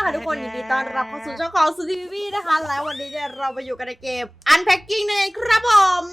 ค่ะทุกคนยินดีต้อนรับเข้าสู่ช่องของสุดีวีนะคะ แล้ววันนี้เนี่ยเราไปอยู่กันในเกม Unpacking นั่นเองครับผม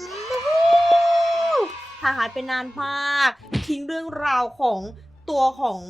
ห่างหายไปนานมาก ทิ้งเรื่องราวของตัวของ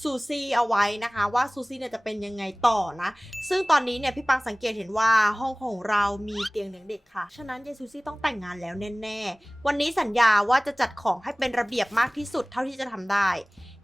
ซูซี่เอาไว้นะคะ ว่าซูซี่เนี่ยจะเป็นยังไงต่อนะ ซึ่งตอนนี้เนี่ยพี่ปังสังเกตเห็นว่าห้องของเรามีเตียงเลี้ยงเด็กค่ะ ฉะนั้นเยซูซี่ต้องแต่งงานแล้วแน่ๆ วันนี้สัญญาว่าจะจัดของให้เป็นระเบียบมากที่สุดเท่าที่จะทำได้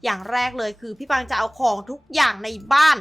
อย่างแรกเลยคือพี่ปังจะเอาของทุกอย่างในบ้าน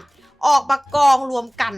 ออกมากองรวมกัน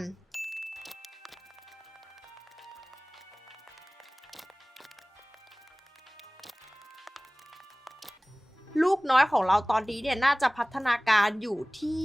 ลูกน้อยของเราตอนนี้เนี่ยน่าจะพัฒนาการอยู่ที่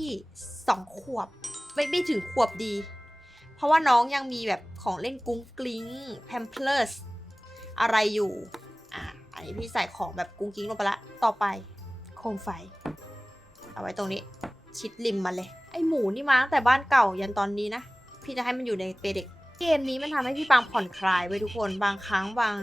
สองขวบ ไม่ไม่ถึงขวบดี เพราะว่าน้องยังมีแบบของเล่นกุ้งกลิ้งแพมเพลสอะไรอยู่ อะ อันนี้พี่ใส่ของแบบกุ้งกิ้งลงไปละ ต่อไป โคมไฟ เอาไว้ตรงนี้ ชิดริมมันเลย ไอหมูนี่มาตั้งแต่บ้านเก่ายันตอนนี้นะ พี่จะให้มันอยู่ในเปเด็ก เกมนี้มันทำให้พี่ปางผ่อนคลายไว้ทุกคน บางครั้งบาง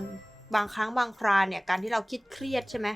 บางครั้งบางคราเนี่ยการที่เราคิดเครียดใช่ไหม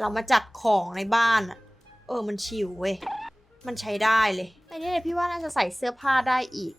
เรามาจัดของในบ้านอะเออมันชิลเว้ยมันใช้ได้เลยในนี้เนี่ยพี่ว่าน่าจะใส่เสื้อผ้าได้อีก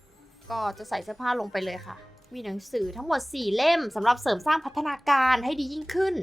ก็จะใส่เสื้อผ้าลงไปเลยค่ะ มีหนังสือทั้งหมด 4 เล่มสำหรับเสริมสร้างพัฒนาการให้ดียิ่งขึ้น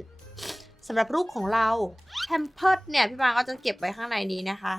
สำหรับลูกของเราแ a มเพิร์ดเนี่ยพี่ปางก็จะเก็บไว้ข้างในนี้นะคะ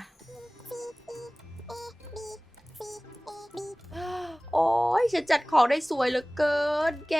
ฉันจัดของได้สวยเหลือเกิน แก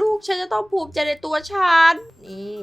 ลูกฉันจะต้องภูมิใจในตัวฉัน นี่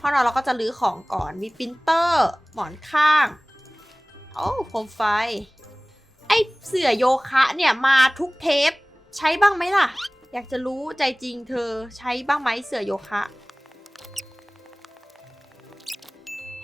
ห้องนอนเราก็จะรื้อของก่อน มีปรินเตอร์ หมอนข้าง โอ้โคมไฟ ไอเสื่อโยคะเนี่ยมาทุกเทป ใช้บ้างไหมล่ะ อยากจะรู้ใจจริงเธอใช้บ้างไหมเสื่อโยคะ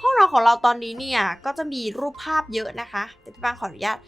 ห้องนอนของเราตอนนี้เนี่ย ก็จะมีรูปภาพเยอะนะคะแต่พี่ปางขออนุญาต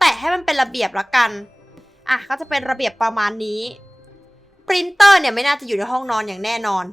แตะให้มันเป็นระเบียบละกัน อะก็จะเป็นระเบียบประมาณนี้ปรินเตอร์เนี่ยไม่น่าจะอยู่ในห้องนอนอย่างแน่นอน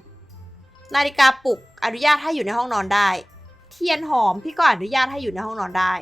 นาฬิกาปลุกอนุญาตให้อยู่ในห้องนอนได้ เทียนหอมพี่ก็อนุญาตให้อยู่ในห้องนอนได้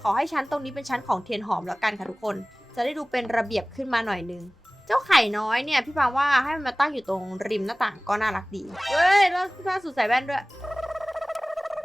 ขอให้ชั้นตรงนี้เป็นชั้นของเทียนหอมแล้วกันค่ะทุกคน จะได้ดูเป็นระเบียบขึ้นมาหน่อยนึงเจ้าไข่น้อยเนี่ยพี่ปางว่าให้มันมาตั้งอยู่ตรงริมหน้าต่างก็น่ารักดีเฮ้ยแล้วล่าสุดใส่แว่นด้วย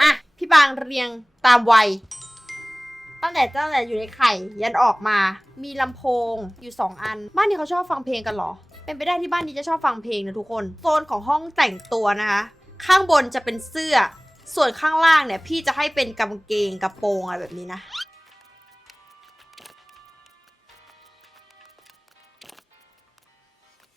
อะพี่ปางเรียงตามวัย ตั้งแต่ตั้งแต่อยู่ในไข่ ยันออกมา มีลำโพงอยู่สองอัน บ้านนี้เขาชอบฟังเพลงกันเหรอ เป็นไปได้ที่บ้านนี้จะชอบฟังเพลงนะทุกคนโซนของห้องแต่งตัวนะคะ ข้างบนจะเป็นเสื้อ ส่วนข้างล่างเนี่ยพี่จะให้เป็นกางเกงกระโปรงอะไรแบบนี้นะ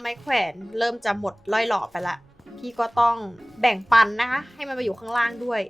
ไม้แขวนเริ่มจะหมดล่อยหล่อไปละ พี่ก็ต้องแบ่งปันนะคะ ให้มันมาอยู่ข้างล่างด้วย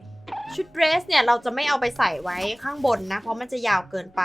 ชุดเดรสเนี่ยเราจะไม่เอาไปใส่ไว้ข้างบนนะ เพราะมันจะยาวเกินไป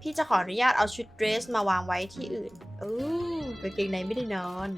พี่จะขออนุญาตเอาชุดเดรสมาวางไว้ที่อื่นเออกางเกงในไม่ได้นอน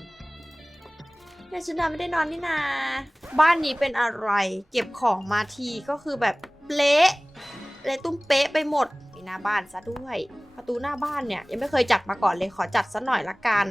แม่ชุดนอนไม่ได้นอนนี่นา บ้านนี้เป็นอะไร เก็บของมาทีก็คือแบบเละเละตุ้มเป๊ะไปหมดหน้าบ้านซะด้วย ประตูหน้าบ้านเนี่ยยังไม่เคยจัดมาก่อนเลยขอจัดซะหน่อยละกัน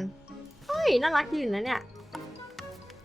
ยน่ารักดีนะเนี่ย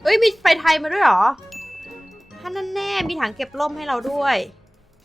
เอ้ยมีไฟไทยมาด้วยเหรอท่านั่นแน่มีถังเก็บร่มให้เราด้วย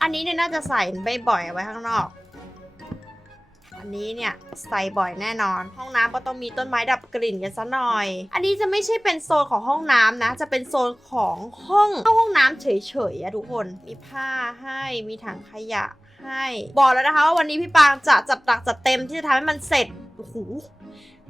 อันนี้เนี่ยน่าจะใส่ไม่บ่อยไว้ข้างนอก อันนี้เนี่ยใส่บ่อยแน่นอน ห้องน้ำก็ต้องมีต้นไม้ดับกลิ่นกันซะหน่อย อันนี้จะไม่ใช่เป็นโซนของห้องน้ำนะ จะเป็นโซนของห้องเข้าห้องน้ำเฉยๆอะทุกคน มีผ้าให้มีถังขยะให้ บอกแล้วนะคะว่าวันนี้พี่ปางจะจัดตักจัดเต็มที่จะทำให้มันเสร็จโอ้โห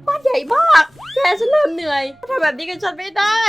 บ้านใหญ่มาก แกฉันเริ่มเหนื่อยทำแบบนี้กับฉันไม่ได้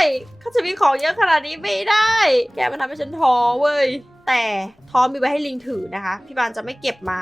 เขาจะมีของเยอะขนาดนี้ไม่ได้ แกมันทำให้ฉันท้อเว้ย แต่ท้อมีไว้ให้ลิงถือนะคะ พี่บานจะไม่เก็บมา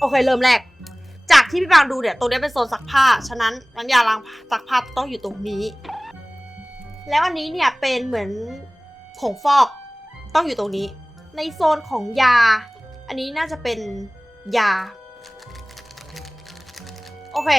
โอเค เริ่มแรก จากที่พี่บางดูเนี่ย ตรงนี้เป็นโซนซักผ้า ฉะนั้นน้ำยาล้างซักผ้าต้องอยู่ตรงนี้ แล้วอันนี้เนี่ยเป็นเหมือนผงฟอกต้องอยู่ตรงนี้ ในโซนของยา อันนี้น่าจะเป็นยา โอเค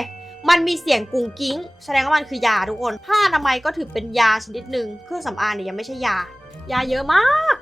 มันมีเสียงกุ้งกิ้ง แสดงว่ามันคือยาทุกคน ผ้าอนามัยก็ถือเป็นยาชนิดหนึ่งเครื่องสำอางเนี่ยยังไม่ใช่ยา ยาเยอะมาก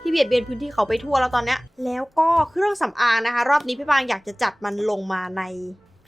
ที่เบียดเบียนพื้นที่เขาไปทั่วแล้วตอนเนี้ยแล้วก็เครื่องสำอางนะคะ รอบนี้พี่บางอยากจะจัดมันลงมาใน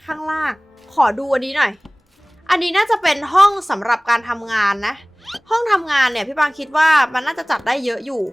ข้างล่าง ขอดูอันนี้หน่อย อันนี้น่าจะเป็นห้องสำหรับการทำงานนะ ห้องทำงานเนี่ยพี่บางคิดว่ามันน่าจะจัดได้เยอะอยู่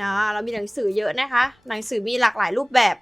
นะเรามีหนังสือเยอะนะคะ หนังสือมีหลากหลายรูปแบบ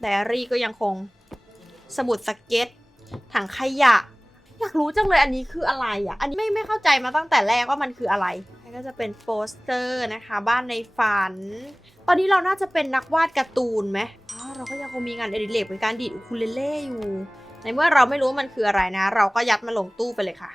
ไดอารี่ก็ยังคง สมุดสเก็ต ถังขยะ อยากรู้จังเลยอันนี้คืออะไรอะ อันนี้ไม่ไม่เข้าใจมาตั้งแต่แรกว่ามันคืออะไรก็จะเป็นโปสเตอร์นะคะ บ้านในฝัน ตอนนี้เราน่าจะเป็นนักวาดการ์ตูนไหมเราก็ยังคงมีงานเอดิเรกเป็นการดีดอูคูเลเล่อยู่ ในเมื่อเราไม่รู้มันคืออะไรนะ เราก็ยัดมาลงตู้ไปเลยค่ะ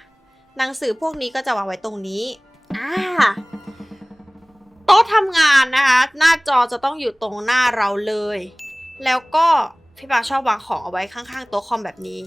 หนังสือพวกนี้ก็จะวางไว้ตรงนี้อ่าโต๊ะทำงานนะคะ หน้าจอจะต้องอยู่ตรงหน้าเราเลย แล้วก็พี่ปาชอบวางของเอาไว้ข้างๆโต๊ะคอมแบบนี้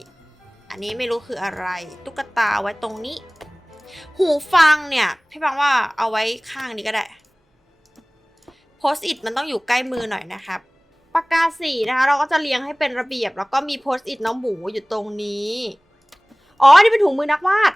อันนี้ไม่รู้คืออะไร ตุ๊กตาเอาไว้ตรงนี้ หูฟังเนี่ย พี่ปังว่าเอาไว้ข้างนี้ก็ได้โพสต์อิทมันต้องอยู่ใกล้มือหน่อยนะครับ ปากกาสีนะคะ เราก็จะเรียงให้เป็นระเบียบ แล้วก็มีโพสต์อิทน้องหมูอยู่ตรงนี้ อ๋ออันนี้เป็นถุงมือนักวาด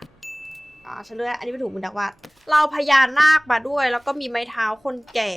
อ๋อฉันรู้แล้วอันนี้เป็นถุงมือนักวาด เราพญานาคมาด้วย แล้วก็มีไม้เท้าคนแก่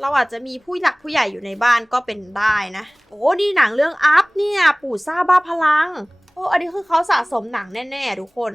เราอาจจะมีผู้หลักผู้ใหญ่อยู่ในบ้านก็เป็นได้นะ โอ้นี่หนังเรื่องอัพเนี่ยปู่ซ่าบ้าพลัง โอ้อันนี้คือเขาสะสมหนังแน่ๆทุกคน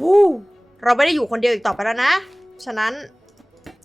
วู้เราไม่ได้อยู่คนเดียวอีกต่อไปแล้วนะ ฉะนั้น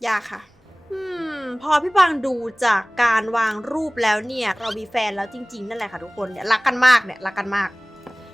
ยากค่ะ อืมพอพี่บางดูจากการวางรูปแล้วเนี่ย เรามีแฟนแล้วจริง ๆ นั่นแหละค่ะทุกคนเนี่ยรักกันมากเนี่ยรักกันมาก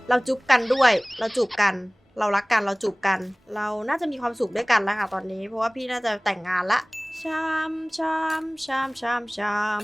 เราจุ๊บกันด้วย เราจูบกัน เรารักกันเราจูบกัน เราน่าจะมีความสุขด้วยกันแล้วค่ะตอนนี้ เพราะว่าพี่น่าจะแต่งงานละชามชามชามชามชาม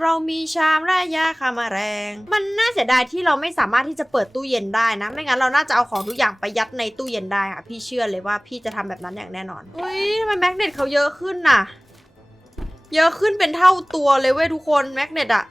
เรามีชามและยาคามาแรง มันน่าเสียดายที่เราไม่สามารถที่จะเปิดตู้เย็นได้นะ ไม่งั้นเราน่าจะเอาของทุกอย่างไปยัดในตู้เย็นได้ค่ะ พี่เชื่อเลยว่าพี่จะทำแบบนั้นอย่างแน่นอนเฮ้ยทำไมแมกเนตเขาเยอะขึ้นน่ะ เยอะขึ้นเป็นเท่าตัวเลยเว้ยทุกคนแมกเนตอะ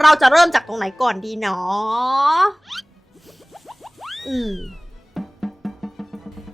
เราจะเริ่มจากตรงไหนก่อนดีเนาะอืม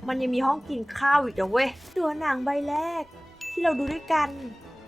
มันยังมีห้องกินข้าวอีกนะเว้ยตัวหนังใบแรก ที่เราดูด้วยกัน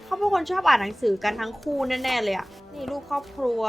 เขาเป็นคนชอบอ่านหนังสือกันทั้งคู่แน่ๆเลยอะนี่รูปครอบครัว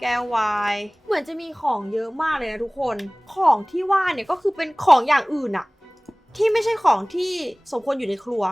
แก้ววาย เหมือนจะมีของเยอะมากเลยนะทุกคน ของที่ว่าเนี่ยก็คือเป็นของอย่างอื่นอะที่ไม่ใช่ของที่สมควรอยู่ในครัว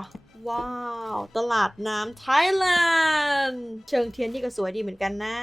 ว้าว ตลาดน้ำไทยแลนด์เชิงเทียนที่ก็สวยดีเหมือนกันนะ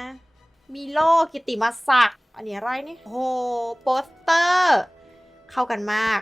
มีโลกิติมศักดิ์อันนี้อะไรนี่โอ้โหโปสเตอร์ เข้ากันมาก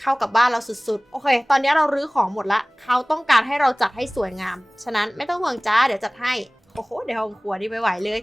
เข้ากับบ้านเราสุดๆ โอเค ตอนนี้เรารื้อของหมดละ เขาต้องการให้เราจัดให้สวยงาม ฉะนั้นไม่ต้องห่วงจ้า เดี๋ยวจัดให้ โอ้โหเดี๋ยวห้องครัวนี่ไม่ไหวเลย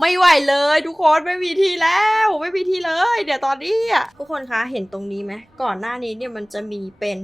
ไม่ไหวเลยทุกคนไม่มีที่แล้วไม่มีที่เลย เดี๋ยวตอนนี้อะทุกคนคะเห็นตรงนี้ไหมก่อนหน้านี้เนี่ยมันจะมีเป็น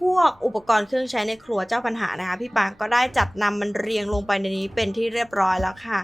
พวกอุปกรณ์เครื่องใช้ในครัวเจ้าปัญหานะคะพี่ปางก็ได้จัดนำมันเรียงลงไปในนี้เป็นที่เรียบร้อยแล้วค่ะ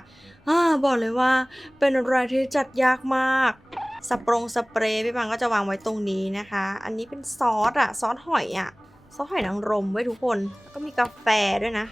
อ่าบอกเลยว่าเป็นอะไรที่จัดยากมากสปรงสเปรย์พี่ปางก็จะวางไว้ตรงนี้นะคะ อันนี้เป็นซอสอะซอสหอยอะซอสหอยนางรมไว้ทุกคนแล้วก็มีกาแฟด้วยนะ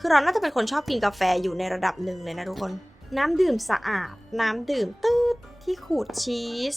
คือเราน่าจะเป็นคนชอบกินกาแฟอยู่ในระดับหนึ่งเลยนะทุกคน น้ำดื่มสะอาด น้ำดื่มตืดที่ขูดชีส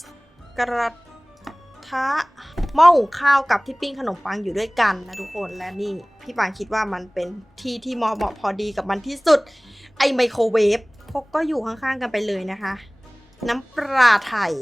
กระ ทะหม้อหุงข้าวกับที่ปิ้งขนมปังอยู่ด้วยกันนะทุกคนและนี่พี่ปางคิดว่ามันเป็นที่ที่เหมาะพอดีกับมันที่สุด ไอไมโครเวฟพกก็อยู่ข้างๆกันไปเลยนะคะ น้ำปลาไทย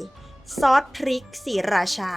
ซอสพริกสีราชา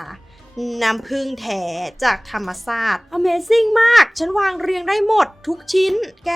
น้ำผึ้งแท้จากธรรมชาติ Amazing มาก ฉันวางเรียงได้หมดทุกชิ้น แก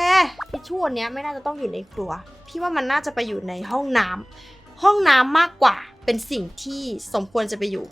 ทิชชู่อันเนี้ยไม่น่าจะต้องอยู่ในครัว พี่ว่ามันน่าจะไปอยู่ในห้องน้ำห้องน้ำมากกว่าเป็นสิ่งที่สมควรจะไปอยู่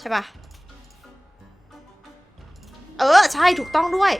ใช่ปะเออ ใช่ถูกต้องด้วย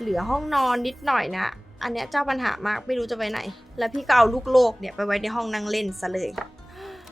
เหลือห้องนอนนิดหน่อยนะ อันเนี้ยเจ้าปัญหามากไม่รู้จะไปไหน แล้วพี่ก็เอาลูกโลกเนี่ยไปไว้ในห้องนั่งเล่นซะเลย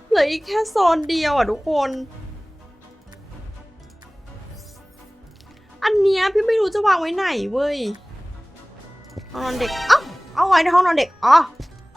เหลืออีกแค่โซนเดียวอะทุกคน อันเนี้ยพี่ไม่รู้จะวางไว้ไหนเว้ย ห้องนอนเด็ก เอ้าเอาไว้ในห้องนอนเด็ก อ๋อ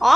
อ๋อ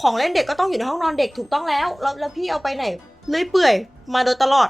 ของเล่นเด็กก็ต้องอยู่ในห้องนอนเด็กถูกต้องแล้ว แล้วแล้วพี่เอาไปไหนเลื่อยเปื่อยมาโดยตลอด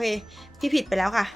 เคพี่ผิดไปแล้วค่ะ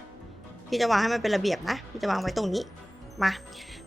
พี่จะวางให้มันเป็นระเบียบนะ พี่จะวางไว้ตรงนี้มา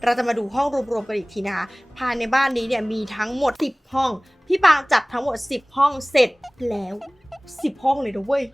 เราจะมาดูห้องรวมๆกันอีกทีนะคะ ภายในบ้านนี้เนี่ยมีทั้งหมด 10 ห้อง พี่ปางจัดทั้งหมด 10 ห้องเสร็จแล้ว 10 ห้องเลยนะเว้ย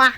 มา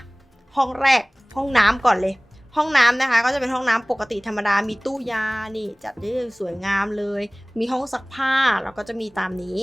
ห้องแรกห้องน้ำก่อนเลย ห้องน้ำนะคะ ก็จะเป็นห้องน้ำปกติธรรมดา มีตู้ยา นี่ จัดได้สวยงามเลย มีห้องซักผ้า แล้วก็จะมีตามนี้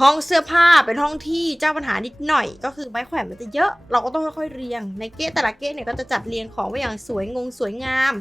ห้องเสื้อผ้าเป็นห้องที่เจ้าปัญหานิดหน่อย ก็คือไม้แขวนมันจะเยอะ เราก็ต้องค่อยๆเรียง ในเก๊แต่ละเก๊เนี่ยก็จะจัดเรียงของไว้อย่างสวยงงสวยงาม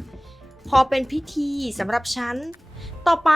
พอเป็นพิธีสำหรับฉันต่อไป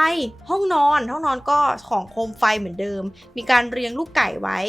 ห้องนอนห้องนอนก็ของโคมไฟเหมือนเดิม มีการเรียงลูกไก่ไว้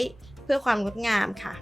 เพื่อความงดงามค่ะ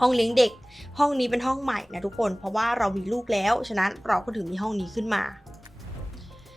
ห้องเลี้ยงเด็ก ห้องนี้เป็นห้องใหม่นะทุกคน เพราะว่าเรามีลูกแล้ว ฉะนั้นเราก็ถึงมีห้องนี้ขึ้นมา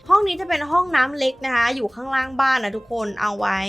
ห้องนี้จะเป็นห้องน้ำเล็กนะคะ อยู่ข้างล่างบ้านนะทุกคนเอาไว้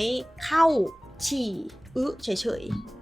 เข้าฉี่อึเฉยๆ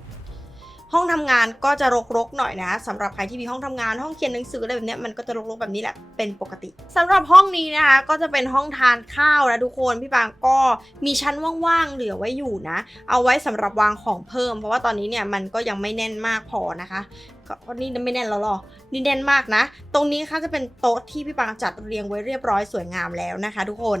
ห้องทำงานก็จะรกๆหน่อยนะสำหรับใครที่มีห้องทำงานห้องเขียนหนังสืออะไรแบบนี้มันก็จะรกๆแบบนี้แหละเป็นปกติสำหรับห้องนี้นะคะก็จะเป็นห้องทานข้าวนะทุกคนพี่ปางก็มีชั้นว่างๆเหลือไว้อยู่นะ เอาไว้สำหรับวางของเพิ่ม เพราะว่าตอนนี้เนี่ยมันก็ยังไม่แน่นมากพอนะคะก็ก็นี่ไม่แน่นแล้วหรอ นี่แน่นมากนะ ตรงนี้ค่ะจะเป็นโต๊ะที่พี่ปางจัดเรียงไว้เรียบร้อยสวยงามแล้วนะคะ ทุกคน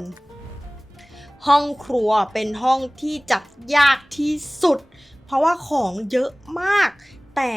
ห้องครัวเป็นห้องที่จัดยากที่สุด เพราะว่าของเยอะมาก แต่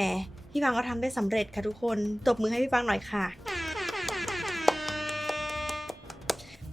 พี่ปังก็ทำได้สำเร็จค่ะทุกคนตบมือให้พี่ปังหน่อยค่ะ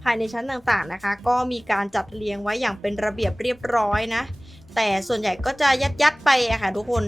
ภายในชั้นต่างๆนะคะ ก็มีการจัดเรียงไว้อย่างเป็นระเบียบเรียบร้อยนะ แต่ส่วนใหญ่ก็จะยัดๆไปอะค่ะทุกคน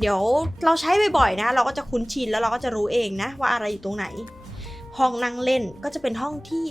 เดี๋ยวเราใช้บ่อยๆนะ เราก็จะคุ้นชินแล้วเราก็จะรู้เองนะว่าอะไรอยู่ตรงไหน ห้องนั่งเล่นก็จะเป็นห้องที่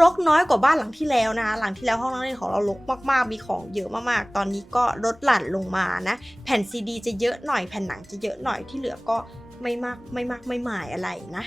รกน้อยกว่าบ้านหลังที่แล้วนะคะหลังที่แล้วห้องนั่งเล่นของเรารกมากๆ มีของเยอะมากๆ ตอนนี้ก็ลดหลั่นลงมานะ แผ่นซีดีจะเยอะหน่อย แผ่นหนังจะเยอะหน่อย ที่เหลือก็ไม่มากไม่มากไม่หมายอะไรนะ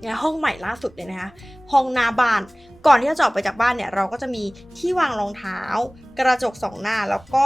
เนี่ยห้องใหม่ล่าสุดเลยนะคะ ห้องหน้าบ้าน ก่อนที่จะออกไปจากบ้านเนี่ยเราก็จะมีที่วางรองเท้า กระจกสองหน้าแล้วก็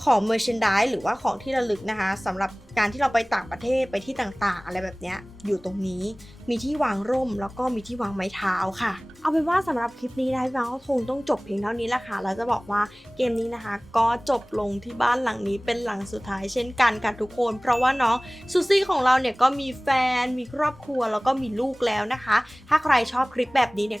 ของเมอร์เชนด s หรือว่าของที่ระลึกนะคะสำหรับการที่เราไปต่างประเทศไปที่ต่างๆ อะไรแบบเนี้ยอยู่ตรงนี้มีที่วางร่มแล้วก็มีที่วางไม้เท้าค่ะ เอาเป็นว่าสำหรับคลิปนี้นะพี่บางก็คงต้องจบเพียงเท่านี้แหละค่ะแล้วจะบอกว่าเกมนี้นะคะ ก็จบลงที่บ้านหลังนี้เป็นหลังสุดท้ายเช่นกันค่ะทุกคน เพราะว่าน้องซูซี่ของเราเนี่ยก็มีแฟนมีครอบครัวแล้วก็มีลูกแล้วนะคะ ถ้าใครชอบคลิปแบบนี้เนี่ย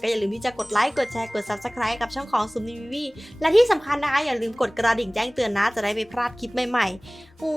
ก็อย่าลืมที่จะกดไลค์กดแชร์กด subscribe กับช่องของซูมนีวีและที่สำคัญนะคะอย่าลืมกดกระดิ่งแจ้งเตือนนะจะได้ไม่พลาดคลิปใหม่ๆโอ้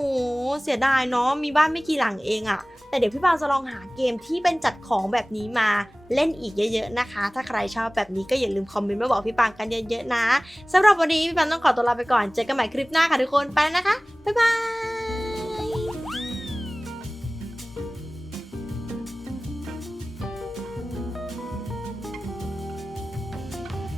เสียดายเนาะมีบ้านไม่กี่หลังเองอะแต่เดี๋ยวพี่ปาจะลองหาเกมที่เป็นจัดของแบบนี้มาเล่นอีกเยอะๆนะคะ ถ้าใครชอบแบบนี้ก็อย่าลืมคอมเมนต์มาบอกพี่ปางกันเยอะๆนะสำหรับวันนี้พี่ปางต้องขอตัวลาไปก่อนเจอกันใหม่คลิปหน้าค่ะทุกคนไปแล้วนะคะบ๊ายบาย